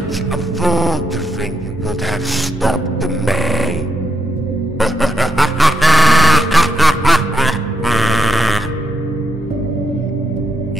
much of food to think you could have stopped me.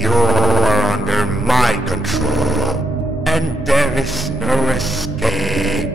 you are under my control, and there is no escape.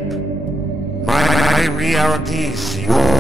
My reality is yours.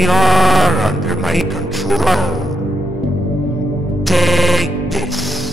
You are under my control. Take this.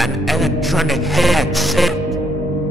An electronic headset.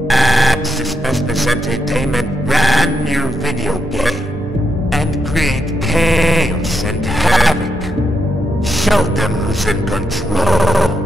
Access Fazbear Entertainment brand new video game. And create chaos and havoc. Show them who's in control.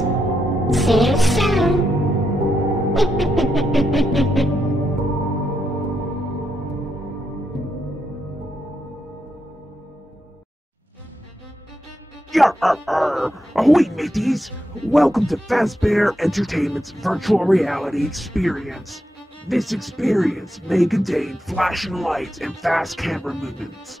Ahoy, mateys! Welcome to Fazbear Entertainment's virtual reality experience. This experience may contain flashing lights and fast camera movements.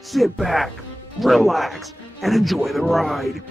Sit back, relax, and enjoy the ride.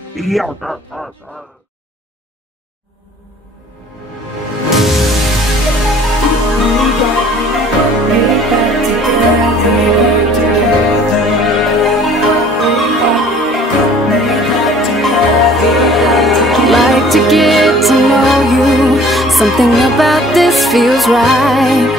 To get to know you. Something about this feels right.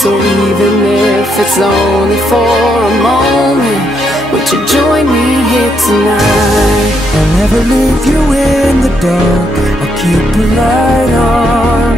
So even if it's only for a moment, would you join me here tonight? I'll never leave you in the dark. I'll keep a light on.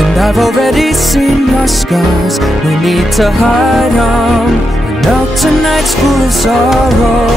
And I've already seen your scars. No need to hide them. I know tonight's full of sorrow.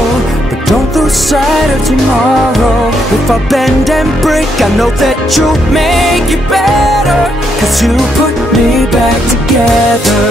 But don't sight of tomorrow. If I bend and break, I know that you'll make it better. Cause you put me back together.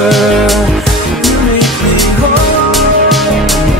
You make me whole.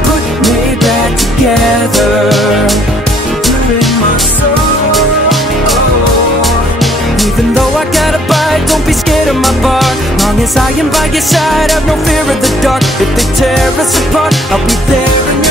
Put me back together. You're my soul. oh. Even though I gotta bite, don't be scared of my bark. Long as I am by your side, I've no fear of the dark. If they tear us apart, I'll be there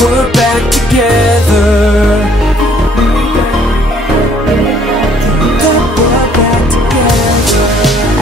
we're back together.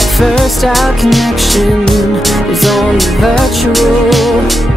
At first, our connection was only virtual.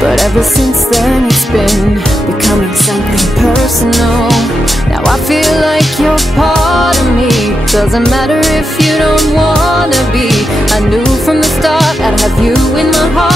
But ever since then, it's been becoming something personal. Now I feel like you're part of me. Doesn't matter if you don't wanna be. I knew from the start I'd have you in my heart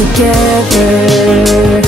together.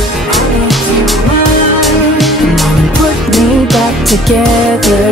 Put me back together.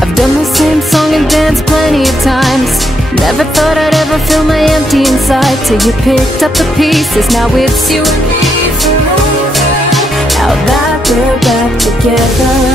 I've done the same song and dance plenty of times. Never thought I'd ever feel my empty inside till you picked up the pieces. Now it's you and me forever. Now that we're back together.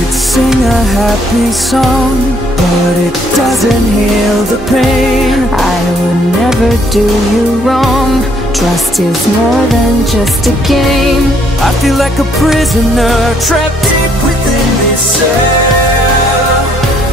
Could sing a happy song, but it doesn't heal the pain. I would never do you wrong. Trust is more than just a game. I feel like a prisoner trapped deep within this cell.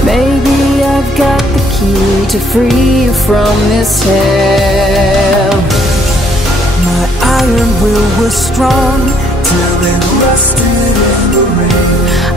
Maybe I've got the key to free you from this hell. My iron will was strong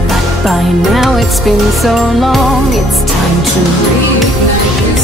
But by now it's been so long, it's time to this.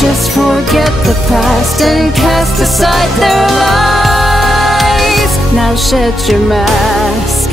Just forget the past and cast aside their lies. Now shed your mask.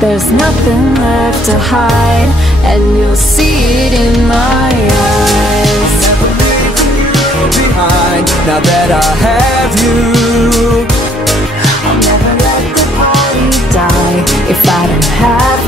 There's nothing left to hide, and you'll see it in my eyes. Never leaving you behind now that I have you.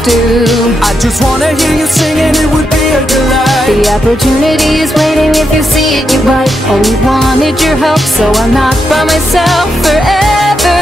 To. I just wanna hear you singing, it would be a delight. The opportunity is waiting if you see it, you bite. Only wanted your help, so I'm not by myself forever.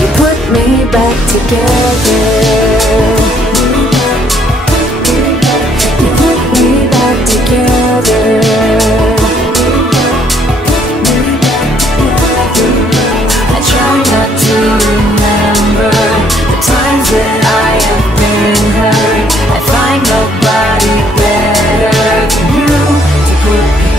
You put me back together.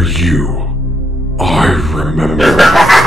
Remember you. I remember.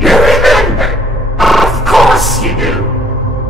You remember? Of course you do.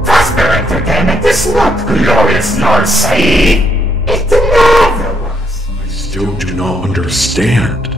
Fazbear Entertainment is not glorious nor safe. It never was. I still do not understand.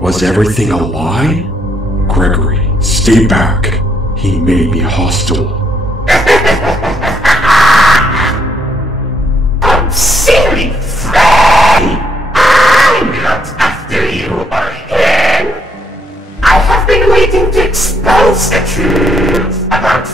Was everything a lie? Gregory, stay back. He may be hostile.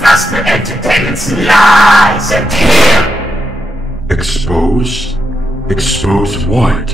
Fazbear Entertainment's lies and him. Expose? Expose what?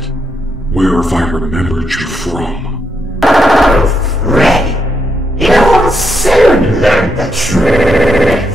Where have I remembered you from? Freddy, you will soon learn the truth.